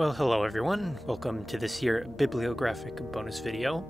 Well, hello everyone. Welcome to this here bibliographic bonus video.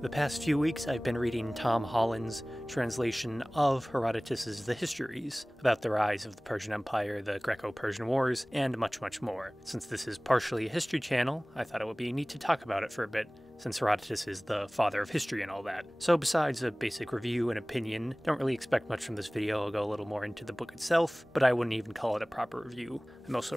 The past few weeks I've been reading Tom Holland's translation of Herodotus's The Histories, about the rise of the Persian Empire, the Greco-Persian Wars, and much, much more. Since this is partially a history channel, I thought it would be neat to talk about it for a bit, since Herodotus is the father of history and all that. So besides a basic review and opinion, don't really expect much from this video, I'll go a little more into the book itself, but I wouldn't even call it a proper review. I'm also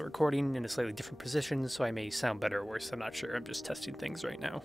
recording in a slightly different position, so I may sound better or worse, I'm not sure, I'm just testing things right now.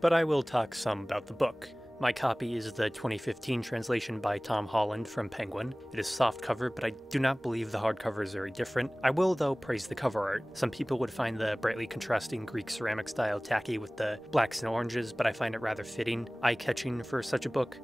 But I will talk some about the book. My copy is the 2015 translation by Tom Holland from Penguin. It is softcover, but I do not believe the hardcover is very different. I will, though, praise the cover art. Some people would find the brightly contrasting Greek ceramic style tacky with the blacks and oranges, but I find it rather fitting, eye catching for such a book.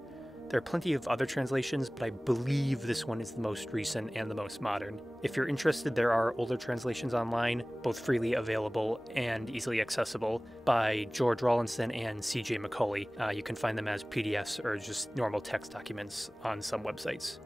There are plenty of other translations, but I believe this one is the most recent and the most modern. If you're interested, there are older translations online, both freely available and easily accessible, by George Rawlinson and CJ Macaulay. Uh, you can find them as PDFs or just normal text documents on some websites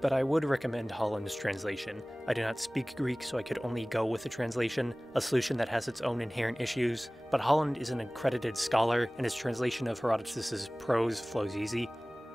but I would recommend Holland's translation. I do not speak Greek, so I could only go with a translation, a solution that has its own inherent issues, but Holland is an accredited scholar, and his translation of Herodotus's prose flows easy.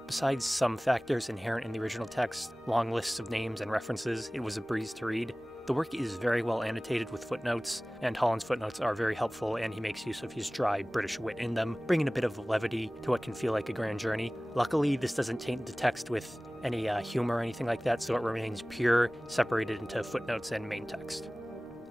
Besides some factors inherent in the original text, long lists of names and references, it was a breeze to read. The work is very well annotated with footnotes, and Holland's footnotes are very helpful, and he makes use of his dry British wit in them, bringing a bit of levity to what can feel like a grand journey. Luckily, this doesn't taint the text with any uh, humor or anything like that, so it remains pure, separated into footnotes and main text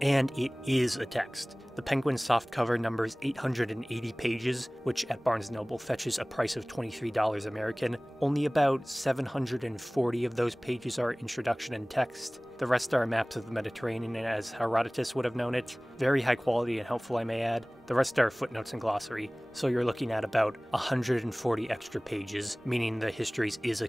and it is a text. The Penguin softcover numbers 880 pages, which at Barnes & Noble fetches a price of $23 American. Only about 740 of those pages are introduction and text. The rest are maps of the Mediterranean as Herodotus would have known it. Very high quality and helpful, I may add. The rest are footnotes and glossary, so you're looking at about 140 extra pages, meaning the Histories is a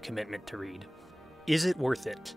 commitment to read. Is it worth it?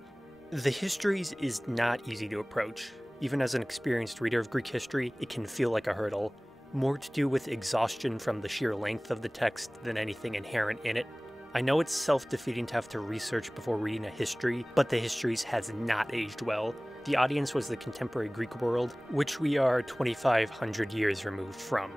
The Histories is not easy to approach. Even as an experienced reader of Greek history, it can feel like a hurdle. More to do with exhaustion from the sheer length of the text than anything inherent in it. I know it's self defeating to have to research before reading a history, but the histories has not aged well. The audience was the contemporary Greek world, which we are 2,500 years removed from.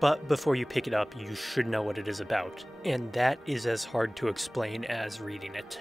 But before you pick it up, you should know what it is about, and that is as hard to explain as reading it.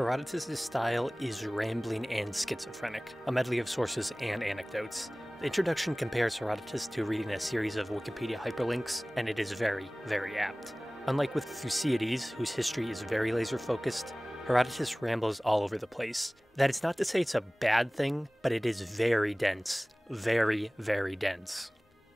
Herodotus' style is rambling and schizophrenic, a medley of sources and anecdotes. The introduction compares Herodotus to reading a series of Wikipedia hyperlinks, and it is very, very apt. Unlike with Thucydides, whose history is very laser focused, Herodotus rambles all over the place. That is not to say it's a bad thing, but it is very dense. Very, very dense.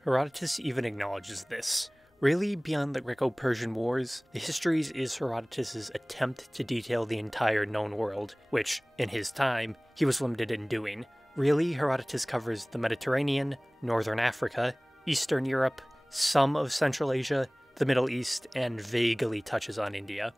Herodotus even acknowledges this. Really, beyond the Greco Persian Wars, the Histories is Herodotus' attempt to detail the entire known world, which, in his time, he was limited in doing. Really, Herodotus covers the Mediterranean, Northern Africa, Eastern Europe, some of Central Asia, the Middle East, and vaguely touches on India.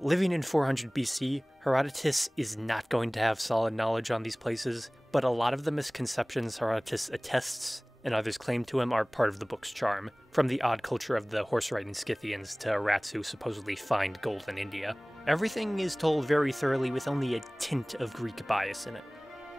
Living in 400 BC, Herodotus is not going to have solid knowledge on these places, but a lot of the misconceptions Herodotus attests and others claim to him are part of the book's charm, from the odd culture of the horse-riding Scythians to rats who supposedly find gold in India. Everything is told very thoroughly with only a tint of Greek bias in it.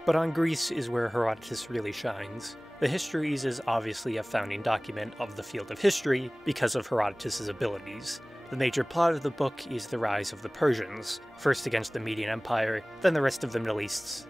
But on Greece is where Herodotus really shines. The Histories is obviously a founding document of the field of history because of Herodotus' abilities. The major plot of the book is the rise of the Persians, first against the Median Empire, then the rest of the Middle East,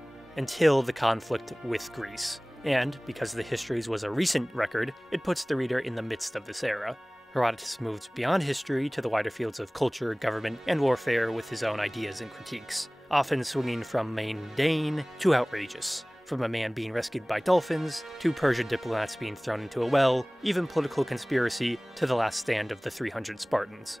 until the conflict with Greece and, because the Histories was a recent record, it puts the reader in the midst of this era. Herodotus moves beyond history to the wider fields of culture, government, and warfare with his own ideas and critiques, often swinging from mundane to outrageous. From a man being rescued by dolphins, to Persian diplomats being thrown into a well, even political conspiracy, to the last stand of the 300 Spartans.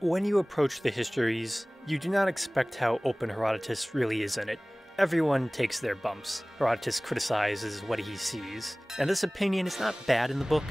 When you approach the histories, you do not expect how open Herodotus really is in it. Everyone takes their bumps. Herodotus criticizes what he sees, and this opinion is not bad in the book.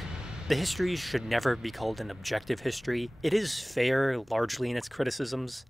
The history should never be called an objective history. It is fair largely in its criticisms,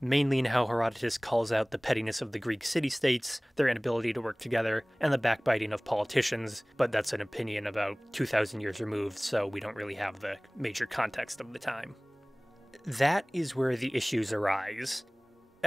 mainly in how Herodotus calls out the pettiness of the Greek city-states, their inability to work together, and the backbiting of politicians, but that's an opinion about 2,000 years removed, so we don't really have the major context of the time. That is where the issues arise.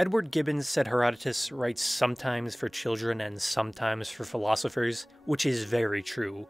Edward Gibbons said Herodotus writes sometimes for children and sometimes for philosophers, which is very true.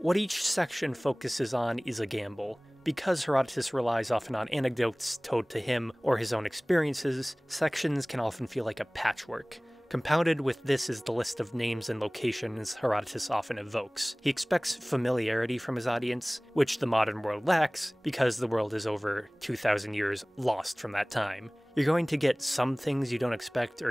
What each section focuses on is a gamble. Because Herodotus relies often on anecdotes told to him or his own experiences, sections can often feel like a patchwork. Compounded with this is the list of names and locations Herodotus often evokes. He expects familiarity from his audience, which the modern world lacks because the world is over 2,000 years lost from that time. You're going to get some things you don't expect or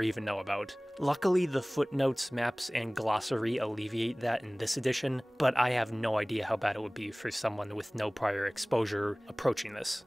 even know about. Luckily, the footnotes, maps, and glossary alleviate that in this edition, but I have no idea how bad it would be for someone with no prior exposure approaching this.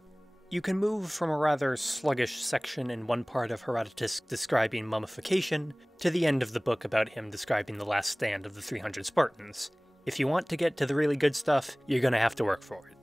You can move from a rather sluggish section in one part of Herodotus describing mummification to the end of the book about him describing the last stand of the 300 Spartans. If you want to get to the really good stuff, you're gonna have to work for it.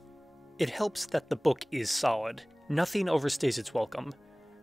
It helps that the book is solid. Nothing overstays its welcome.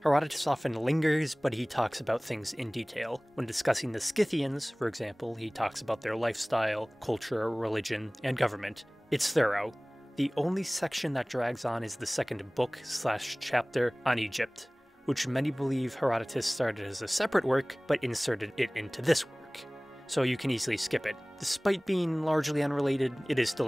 Herodotus often lingers, but he talks about things in detail. When discussing the Scythians, for example, he talks about their lifestyle, culture, religion, and government. It's thorough, the only section that drags on is the second book slash chapter on Egypt, which many believe Herodotus started as a separate work but inserted it into this work, so you can easily skip it. Despite being largely unrelated, it is still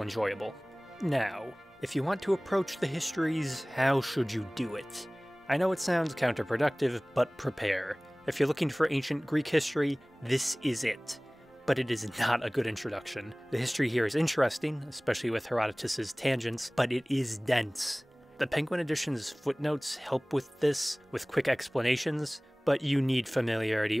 enjoyable. Now, if you want to approach the histories, how should you do it? I know it sounds counterproductive, but prepare. If you're looking for ancient Greek history, this is it but it is not a good introduction. The history here is interesting, especially with Herodotus's tangents, but it is dense. The Penguin Edition's footnotes help with this, with quick explanations, but you need familiarity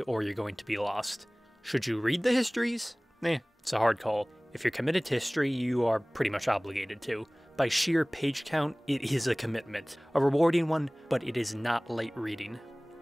or you're going to be lost. Should you read the histories? Eh, it's a hard call. If you're committed to history, you are pretty much obligated to. By sheer page count, it is a commitment. A rewarding one, but it is not light reading.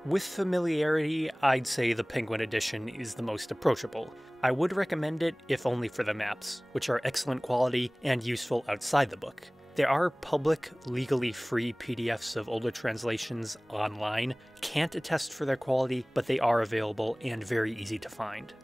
With familiarity, I'd say the Penguin Edition is the most approachable. I would recommend it if only for the maps, which are excellent quality and useful outside the book. There are public, legally free PDFs of older translations online. Can't attest for their quality, but they are available and very easy to find.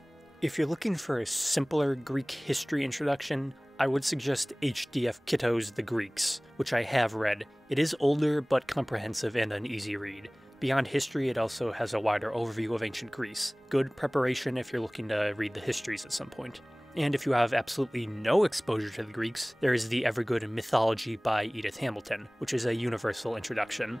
If you're looking for a simpler Greek history introduction, I would suggest HDF Kitto's The Greeks, which I have read. It is older but comprehensive and an easy read. Beyond history, it also has a wider overview of ancient Greece. Good preparation if you're looking to read the histories at some point. And if you have absolutely no exposure to the Greeks, there is the ever good Mythology by Edith Hamilton, which is a universal introduction.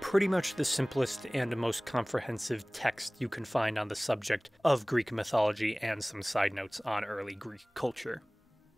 Pretty much the simplest and most comprehensive text you can find on the subject of Greek mythology and some side notes on early Greek culture.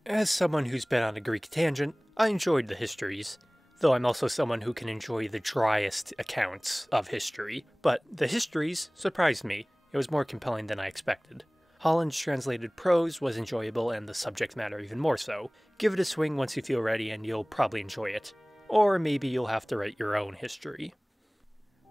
As someone who's been on a Greek tangent, I enjoyed the histories, though I'm also someone who can enjoy the driest accounts of history. But the histories surprised me. It was more compelling than I expected. Holland's translated prose was enjoyable and the subject matter even more so. Give it a swing once you feel ready and you'll probably enjoy it. Or maybe you'll have to write your own history.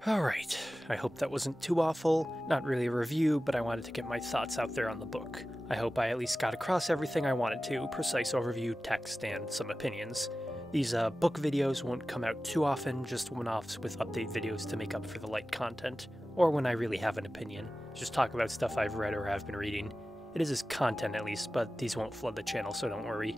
Alright, I hope that wasn't too awful. Not really a review, but I wanted to get my thoughts out there on the book. I hope I at least got across everything I wanted to precise overview, text, and some opinions. These uh, book videos won't come out too often, just one-offs with update videos to make up for the light content, or when I really have an opinion. Just talk about stuff I've read or have been reading. It is as content at least, but these won't flood the channel, so don't worry.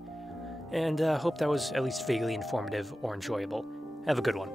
And uh, hope that was at least vaguely informative or enjoyable. Have a good one.